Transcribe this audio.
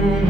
Mm-hmm.